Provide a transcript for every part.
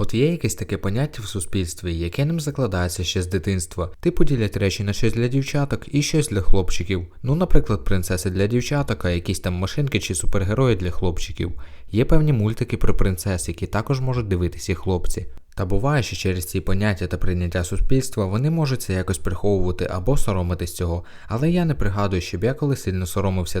От є якесь таке поняття в суспільстві, яке ним закладається ще з дитинства. Типу ділять речі на щось для дівчаток і щось для хлопчиків. Ну, наприклад, принцеси для дівчаток, а якісь там машинки чи супергерої для хлопчиків. Є певні мультики про принцес, які також можуть дивитися хлопці. Та буває, що через ці поняття та прийняття суспільства вони можуть це якось приховувати або соромитись цього, але я не пригадую, щоб я коли сильно соромився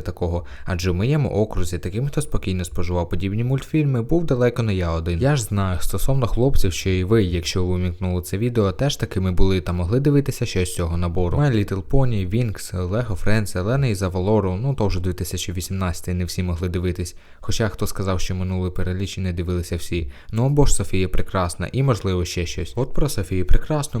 такого, адже в моєму окрузі таким, хто спокійно споживав подібні мультфільми, був далеко не я один. Я ж знаю стосовно хлопців, що і ви, якщо ви вмікнули це відео, теж такими були та могли дивитися щось з цього набору. My Little Pony, Wings, Lego Friends, Елена і Завалору, ну то вже 2018 не всі могли дивитись. Хоча хто сказав, що минулий перелічі дивилися всі. Ну або ж Софія прекрасна і можливо ще щось. От про Софію Прекрасну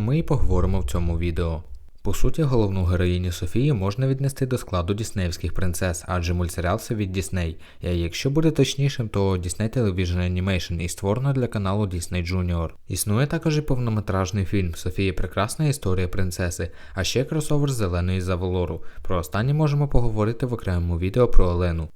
ми і поговоримо в цьому відео. По суті, головну героїню Софії можна віднести до складу діснеївських принцес, адже мультсеріал це від Disney. А якщо буде точнішим, то Disney Television Animation і створено для каналу Disney Junior. Існує також і повнометражний фільм Софія Прекрасна історія принцеси, а ще кросовер Зеленої Заволору. Про останнє можемо поговорити в окремому відео про Олену.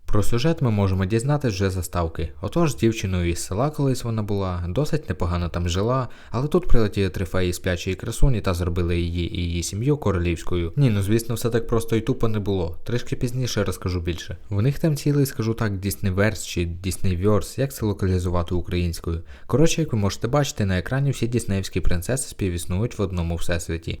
Про сюжет ми можемо дізнатися вже за ставки. Отож, дівчиною із села колись вона була, досить непогано там жила, але тут прилетіли три феї сплячої красуні та зробили її і її сім'ю королівською. Ні, ну звісно, все так просто і тупо не було. Трішки пізніше розкажу більше. В них там цілий, скажу так, Діснейверс чи Діснейверс, як це локалізувати українською. Коротше, як ви можете бачити, на екрані всі діснеївські принцеси співіснують в одному всесвіті.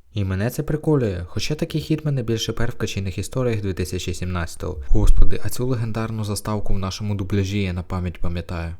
І мене це приколює, хоча такий хід мене більше пер в качених історіях 2017-го. Господи, а цю легендарну заставку в нашому дубляжі я на пам'ять пам'ятаю.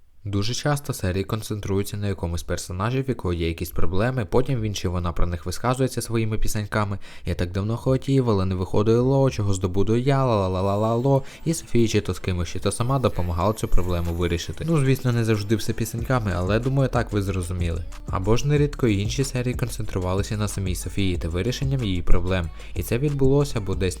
Дуже часто серії концентруються на якомусь персонажі, в якого є якісь проблеми, потім він чи вона про них висказується своїми пісеньками. Я так давно хотів, але не виходить ло, чого здобуду я, ла ла ла ла ло і Софії чи то з кимось, чи то сама допомагала цю проблему вирішити. Ну, звісно, не завжди все пісеньками, але думаю, так ви зрозуміли. Або ж нерідко інші серії концентрувалися на самій Софії та вирішенням її проблем. І це відбулося або десь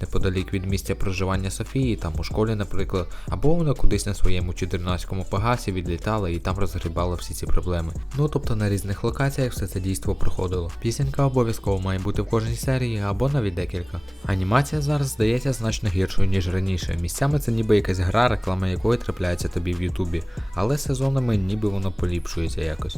неподалік від місця проживання Софії, там у школі, наприклад, або вона кудись на своєму 14-му пагасі відлітала і там розгрібала всі ці проблеми. Ну тобто на різних локаціях все це дійство проходило. Пісенька обов'язково має бути в кожній серії або навіть декілька. Анімація зараз здається значно гіршою, ніж раніше. Місцями це ніби якась гра, реклама якої трапляється тобі в Ютубі, але сезонами ніби воно поліпшується якось.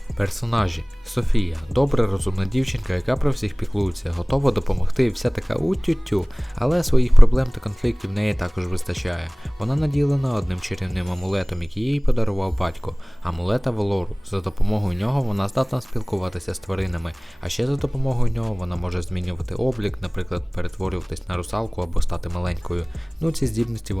Персонажі Софія, добра розумна дівчинка, яка про всіх піклується, готова допомогти, вся така у-тю-тю, але своїх проблем та конфліктів в неї також вистачає. Вона наділена одним чарівним амулетом, який їй подарував батько, амулета Волору. За допомогою нього вона здатна спілкуватися з тваринами, а ще за допомогою нього вона може змінювати облік, наприклад, перетворюватись на русалку або стати маленькою. Ну ці здібності в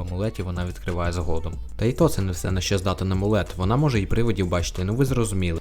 амулеті вона відкриває згодом. Та й то це не все на що здатен амулет, вона може і привидів бачити, ну ви зрозуміли.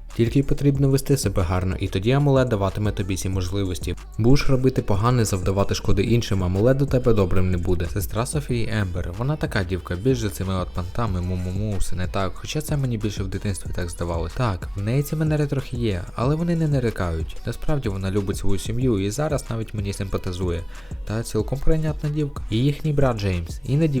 Тільки потрібно вести себе гарно, і тоді амулет даватиме тобі ці можливості. Будеш робити погане, завдавати шкоди іншим, амулет до тебе добрим не буде. Сестра Софії Ембер, вона така дівка, більш цими от пантами, му-му-му, все не так. Хоча це мені більше в дитинстві так здавалось. Так, в неї ці манери трохи є, але вони не нарікають. Насправді вона любить свою сім'ю і зараз навіть мені симпатизує. Та цілком прийнятна дівка. І їхній брат Джеймс. Іноді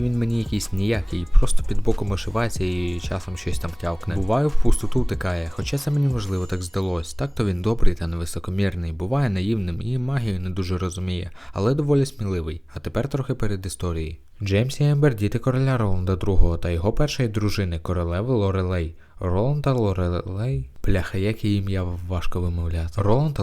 він мені якийсь ніякий, просто під боком ошивається і часом щось там тявкне. Буває в пустоту втикає, хоча це мені можливо так здалось. Так то він добрий та невисокомірний, буває наївним і магію не дуже розуміє, але доволі сміливий. А тепер трохи перед історією. Джеймс Ембер діти короля Роланда II та його першої дружини, королеви Лорелей. Роланд та Лорелей. Бляха, як її ім'я важко вимовляти. Роланд та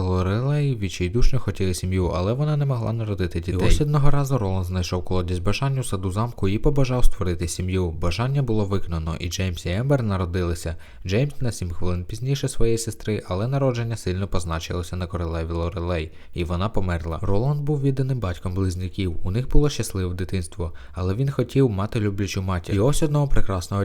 Лорелей відчайдушно хотіли сім'ю, але вона не могла народити дітей. І ось одного разу Роланд знайшов колодязь бажань у саду замку і побажав створити сім'ю. Бажання було виконано, і Джеймс і Ембер народилися. Джеймс на 7 хвилин пізніше своєї сестри, але народження сильно позначилося на королеві Лорелей, і вона померла. Роланд був відданим батьком близнюків. У них було щасливе дитинство, але він хотів мати люблячу матір. І ось одного прекрасного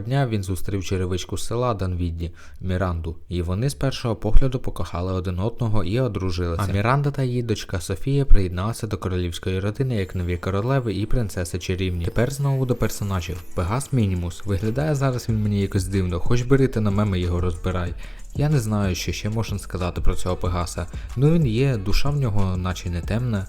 дня він зустрів черевичку села Данвідді, Міранду. І вони з першого погляду покохали один одного і одружилися. А Міранда та її дочка Софія приєдналися до королівської родини як нові королеви і принцеси чарівні. Тепер знову до персонажів. Пегас Мінімус. Виглядає зараз він мені якось дивно, хоч бери ти на меми його розбирай. Я не знаю, що ще можна сказати про цього Пегаса. Ну він є, душа в нього наче не темна,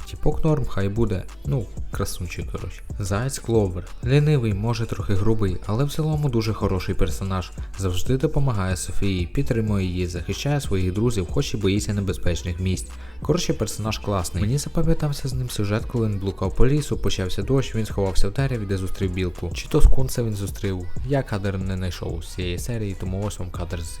тіпок норм, хай буде. Ну, красунчик, коротше. Заяць Кловер. Лінивий, може трохи грубий, але в цілому дуже хороший персонаж. Завжди допомагає Софії, підтримує її, захищає своїх друзів, хоч і боїться небезпечних місць. Коротше, персонаж класний. Мені запам'ятався з ним сюжет, коли він блукав по лісу, почався дощ, він сховався в дереві, де зустрів білку. Чи то скунса він зустрів. Я кадр не знайшов з цієї серії, тому ось вам кадр з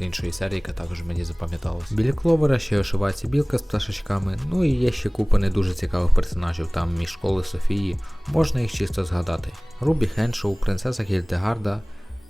іншої серії, яка також мені запам'яталась. Біля кловера ще ошивається білка з пташечками. Ну і є ще купа не дуже цікавих персонажів. Там між школи Софії. Можна їх чисто згадати. Рубі Хеншоу, принцеса Гільдегарда,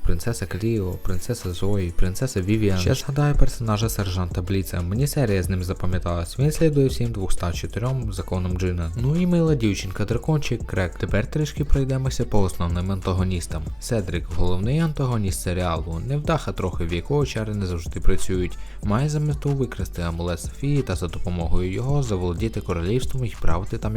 принцеса Кліо, принцеса Зої, принцеса Вівіан. Ще згадаю персонажа сержанта Бліца. Мені серія з ним запам'яталась. Він слідує всім 204 законам Джина. Ну і мила дівчинка дракончик Крек. Тепер трішки пройдемося по основним антагоністам. Седрик, головний антагоніст серіалу, невдаха трохи в якого чари не завжди працюють. Має за мету викрасти амулет Софії та за допомогою його заволодіти королівством і правити там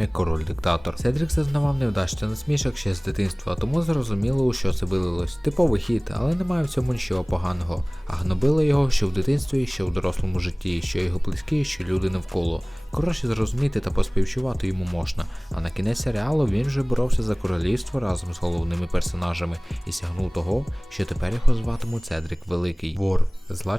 як король-диктатор. Седрик зазнавав невдач та насмішок ще з дитинства, тому зрозуміло, у що це вилилось. Типовий хід, але немає в цьому нічого поганого. А гнобили його що в дитинстві, що в дорослому житті, що його близькі, що люди навколо. Коротше, зрозуміти та поспівчувати йому можна. А на кінець серіалу він вже боровся за королівство разом з головними персонажами і сягнув того, що тепер його зватимуть Цедрик Великий. Вор. Зла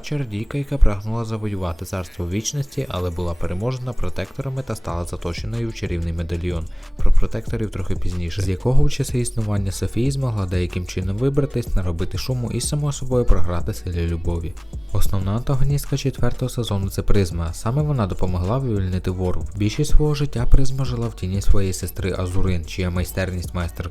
чародійка, яка прагнула завоювати царство вічності, але була переможена протекторами та стала заточеною в чарівний медальйон. Про протекторів трохи пізніше, з якого в часи існування Софії змогла деяким чином вибратись, наробити шуму і само собою програти силі любові. Основна антагоністка четвертого сезону це призма. Саме вона допомогла вивільнити вору. Більшість свого життя призма жила в тіні своєї сестри Азурин, чия майстерність майстер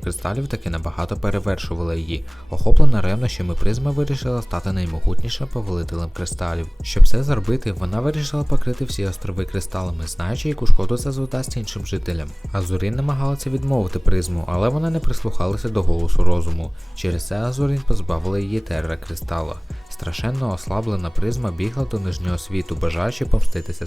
кристалів таки набагато перевершувала її. Охоплена ревнощами призма вирішила стати наймогутнішим повелителем кристалів. Щоб це зробити, вона вирішила покрити всі острови кристалами, знаючи, яку шкоду це завдасть іншим жителям. Азурин намагалася відмовити призму, але вона не прислухалася до голосу розуму. Через це Азурин позбавила її терра кристала. Страшенно ослаблена призма бігла до нижнього світу, бажаючи помститися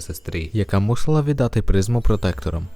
сестрі, яка мусила віддати призму протекторам.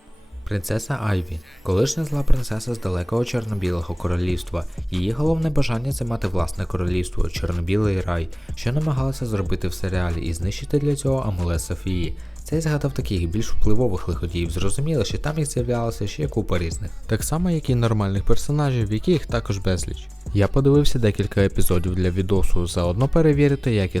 Принцеса Айві, колишня зла принцеса з далекого чорно-білого королівства. Її головне бажання це мати власне королівство, чорно-білий рай, що намагалася зробити в серіалі і знищити для цього амулет Софії. Цей згадав таких більш впливових лиходіїв, зрозуміло, що там їх з'являлося ще купа різних. Так само, як і нормальних персонажів, яких також безліч. Я подивився декілька епізодів для відосу, заодно перевірити, як я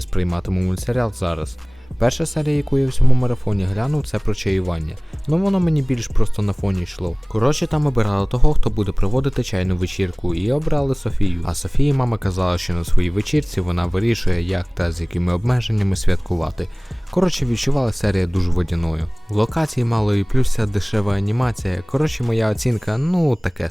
сприйматиму мультсеріал зараз. Перша серія, яку я в цьому марафоні глянув, це про чаювання. Ну воно мені більш просто на фоні йшло. Коротше, там обирали того, хто буде проводити чайну вечірку, і обрали Софію. А Софії мама казала, що на своїй вечірці вона вирішує, як та з якими обмеженнями святкувати. Коротше, відчувала серія дуже водяною. В локації мало і плюс ця дешева анімація. Коротше, моя оцінка, ну таке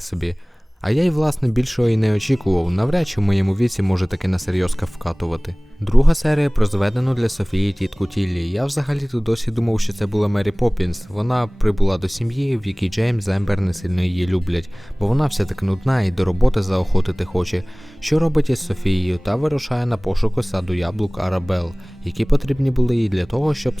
собі. А я й власне більшого і не очікував, навряд чи в моєму віці може таки на серйозка вкатувати. Друга серія про зведену для Софії тітку Тіллі. Я взагалі тут досі думав, що це була Мері Поппінс. Вона прибула до сім'ї, в якій Джеймс Ембер не сильно її люблять, бо вона все так нудна і до роботи заохотити хоче. Що робить із Софією та вирушає на пошуки саду яблук Арабел, які потрібні були їй для того, щоб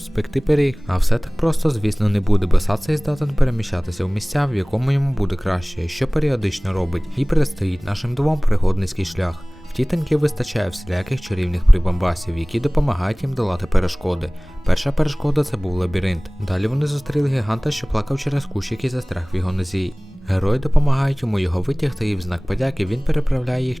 спекти пиріг. А все так просто, звісно, не буде, бо сад цей здатен переміщатися в місця, в якому йому буде краще, що періодично робить, і перестоїть нашим двом пригодницький шлях. В вистачає всіляких чарівних прибамбасів, які допомагають їм долати перешкоди. Перша перешкода це був лабіринт. Далі вони зустріли гіганта, що плакав через кущ, який застряг в його нозі. Герої допомагають йому його витягти, і в знак подяки він переправляє їх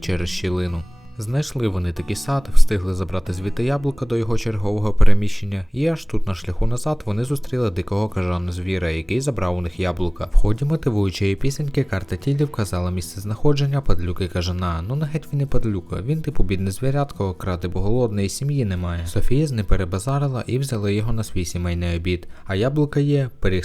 через щілину. Знайшли вони такий сад, встигли забрати звідти яблука до його чергового переміщення, і аж тут на шляху назад вони зустріли дикого кажану звіра, який забрав у них яблука. В ході мотивуючої пісеньки карта Тілі вказала місце знаходження падлюки кажана. Ну не геть він не падлюка, він типу бідне звірятко, краде бо голодний, сім'ї немає. Софія з ним перебазарила і взяли його на свій сімейний обід, а яблука є, пиріг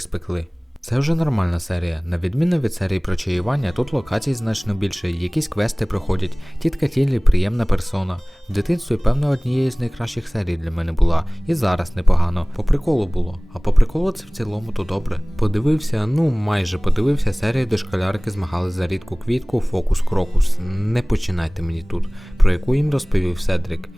спекли. Це вже нормальна серія. На відміну від серії про чаювання, тут локацій значно більше, якісь квести проходять. Тітка Тіллі приємна персона. В дитинстві, певно, однією з найкращих серій для мене була, і зараз непогано. По приколу було. А по приколу це в цілому то добре. Подивився, ну майже подивився серію, де школярки змагали за рідку квітку Фокус Крокус. Не починайте мені тут, про яку їм розповів Седрик.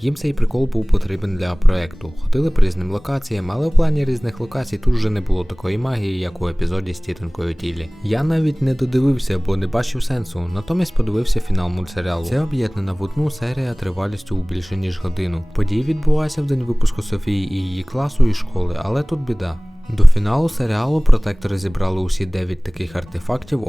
Їм цей прикол був потрібен для проекту. Ходили по різним локаціям, але в плані різних локацій тут вже не було такої магії, як у епізоді з тітонькою Тілі. Я навіть не додивився, бо не бачив сенсу. Натомість подивився фінал мультсеріалу. Це об'єднана в одну серія тривалістю у більше ніж годину. Події відбуваються в день випуску Софії і її класу і школи, але тут біда. До фіналу серіалу протектори зібрали усі 9 таких артефактів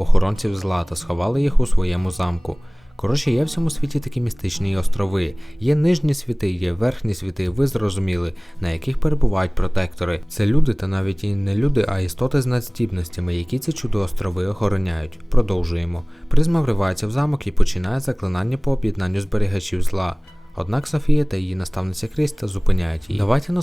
охоронців зла та сховали їх у своєму замку. Коротше, є в цьому світі такі містичні острови. Є нижні світи, є верхні світи, ви зрозуміли, на яких перебувають протектори. Це люди та навіть і не люди, а істоти з надздібностями, які ці чудо острови охороняють. Продовжуємо. Призма вривається в замок і починає заклинання по об'єднанню зберігачів зла. Однак Софія та її наставниця Кріста зупиняють її. Давайте ну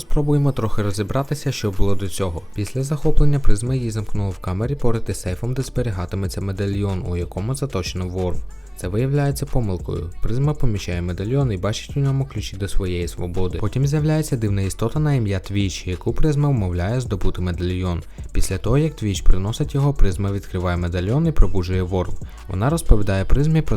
спробуємо трохи розібратися, що було до цього. Після захоплення призми її замкнули в камері із сейфом, де зберігатиметься медальйон, у якому заточено ворв. Це виявляється помилкою. Призма поміщає медальйон і бачить у ньому ключі до своєї свободи. Потім з'являється дивна істота на ім'я Твіч, яку призма вмовляє здобути медальйон. Після того, як Твіч приносить його, призма відкриває медальйон і пробуджує ворв. Вона розповідає призмі про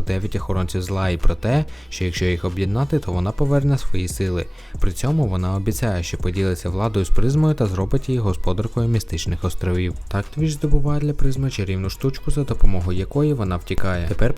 дев'ять охоронців зла і про те, що якщо їх об'єднати, то вона поверне свої сили. При цьому вона обіцяє, що поділиться владою з призмою та зробить її господаркою містичних островів. Так Твіч здобуває для призми чарівну штучку, за допомогою якої вона втікає. Тепер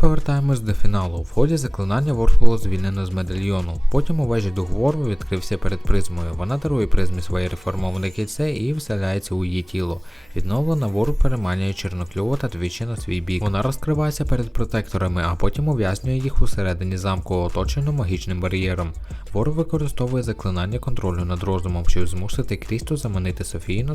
повертаємось до фіналу. В ході заклинання ворв було звільнено з медальйону. Потім у вежі дух ворву відкрився перед призмою. Вона дарує призмі своє реформоване кільце і вселяється у її тіло. Відновлена ворог переманює чорноклюва та двічі на свій бік. Вона розкривається перед протекторами, а потім ув'язнює їх усередині замку, оточено магічним бар'єром. Вор використовує заклинання контролю над розумом, щоб змусити Крісту заманити Софію на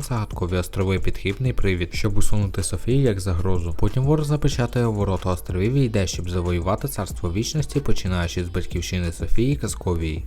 загадкові острови підхідний привід, щоб усунути Софію як загрозу. Потім вор запечатує ворота островів і йде, щоб завоювати царство вічності, починаючи з батьківщини Софії Казковії.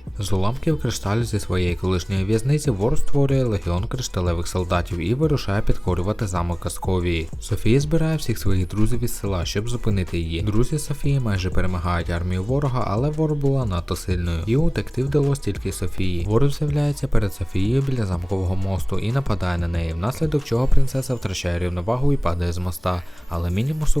З уламків кришталю зі своєї колишньої в'язниці вор створює легіон кришталевих солдатів і вирушає підкорювати замок Касковії. Софія збирає всіх своїх друзів із села, щоб зупинити її. Друзі Софії майже перемагають армію ворога, але вор була надто сильною. І утекти вдалося тільки Софії. Вор з'являється перед Софією біля замкового мосту і нападає на неї, внаслідок чого принцеса втрачає рівновагу і падає з моста, але мінімусу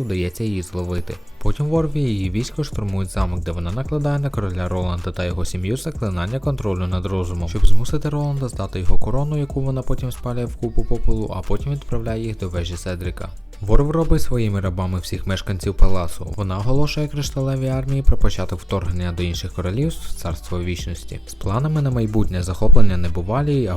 вдається її зловити. Потім Ворві і її військо штурмують замок, де вона накладає на короля Роланда та його сім'ю заклинання контролю над розумом, щоб змусити Роланда здати його корону, яку вона потім спалює в купу попелу, а потім відправляє їх до вежі Седрика. Ворв робить своїми рабами всіх мешканців паласу. Вона оголошує кришталевій армії про початок вторгнення до інших королівств в царство вічності з планами на майбутнє захоплення Небувалії, а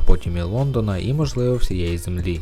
потім і Лондона і, можливо, всієї землі.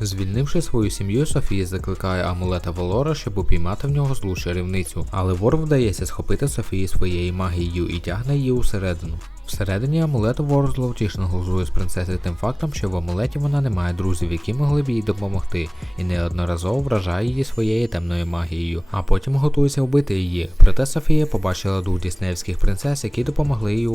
Звільнивши свою сім'ю, Софія закликає амулета Волора, щоб упіймати в нього злу чарівницю, але вор вдається схопити Софії своєю магією і тягне її усередину. Всередині амулету вор зловтішно глузує з принцеси тим фактом, що в амулеті вона не має друзів, які могли б їй допомогти, і неодноразово вражає її своєю темною магією, а потім готується вбити її. Проте Софія побачила дух діснеївських принцес, які допомогли їй у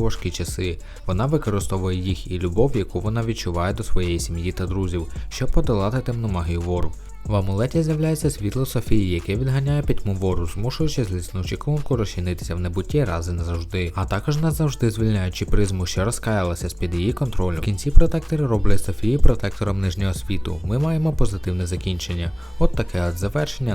важкі часи. Вона використовує їх і любов, яку вона відчуває до своєї сім'ї та друзів, щоб подолати темну магію вору. В амулеті з'являється світло Софії, яке відганяє пітьму вору, змушуючи злісну чеклунку розчинитися в небутті раз і назавжди, а також назавжди звільняючи призму, що розкаялася з-під її контролю. В кінці протектори роблять Софії протектором нижнього світу. Ми маємо позитивне закінчення. От таке от завершення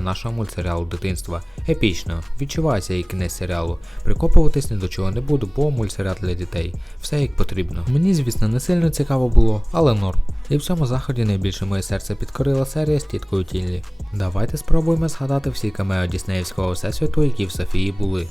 нашого мультсеріалу дитинства. Епічно, відчувається і кінець серіалу. Прикопуватись ні до чого не буду, бо мультсеріал для дітей. Все як потрібно. Мені, звісно, не сильно цікаво було, але норм. І в цьому заході найбільше моє серце підкорила серія з тіткою Тіллі. Давайте спробуємо згадати всі камео Діснеївського всесвіту, які в Софії були.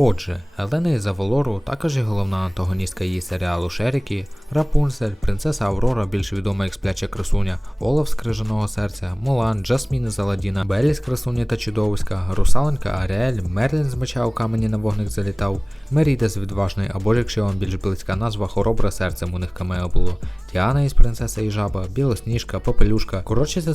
Отже, Елена із Авалору, також і головна антагоністка її серіалу Шерікі, Рапунцель, принцеса Аврора, більш відома як спляча красуня, Олаф з крижаного серця, Мулан, Джасмін із Аладдіна, Беллі з красуні та чудовиська, Русаленька Аріель, Мерлін з меча у камені на вогник залітав, Меріда з відважної, або ж якщо вам більш близька назва, хоробре серцем у них камео було, Тіана із принцеса і жаба, Білосніжка, Попелюшка. Коротше, це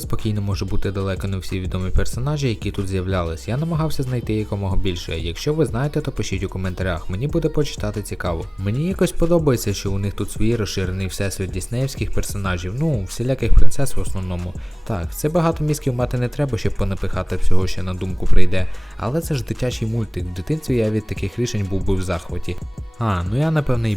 спокійно може бути далеко не всі відомі персонажі, які тут з'являлись. Я намагався знайти якомога більше. Якщо ви знаєте, то пишіть у коментарях, мені буде почитати цікаво. Мені якось подобається, що у них тут свій розширений всесвіт діснеївських персонажів, ну, всіляких принцес в основному. Так, це багато мізків мати не треба, щоб понапихати всього, що на думку прийде. Але це ж дитячий мультик. В дитинстві я від таких рішень був би в захваті. А, ну я напевне й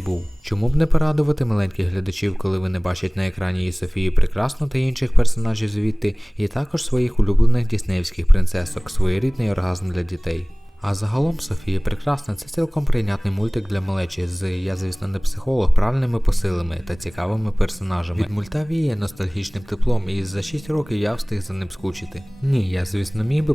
був. Чому б не порадувати маленьких глядачів, коли вони бачать на екрані і Софію Прекрасну та інших персонажів звідти, і також своїх улюблених діснеївських принцесок, своєрідний оргазм для дітей. А загалом Софія Прекрасна це цілком прийнятний мультик для малечі з, я звісно, не психолог, правильними посилами та цікавими персонажами. Від мульта віє ностальгічним теплом, і за 6 років я встиг за ним скучити. Ні, я звісно міг би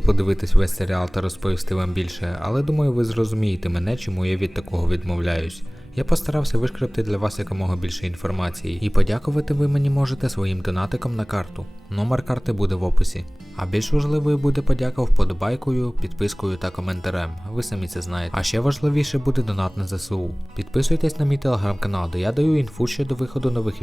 подивитись весь серіал та розповісти вам більше, але думаю, ви зрозумієте мене, чому я від такого відмовляюсь. Я постарався вишкребти для вас якомога більше інформації, і подякувати ви мені можете своїм донатиком на карту. Номер карти буде в описі. А більш важливою буде подяка вподобайкою, підпискою та коментарем. Ви самі це знаєте. А ще важливіше буде донат на ЗСУ. Підписуйтесь на мій телеграм-канал, де я даю інфу ще до виходу нових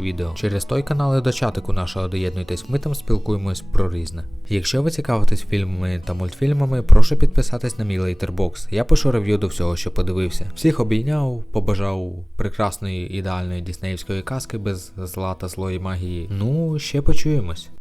відео. Через той канал і до чатику нашого доєднуйтесь, ми там спілкуємось про різне. Якщо ви цікавитесь фільмами та мультфільмами, прошу підписатись на мій лейтербокс. Я пишу рев'ю до всього, що подивився. Всіх обійняв, побажав прекрасної ідеальної діснеївської казки без зла та злої магії. Ну, ще почуємось.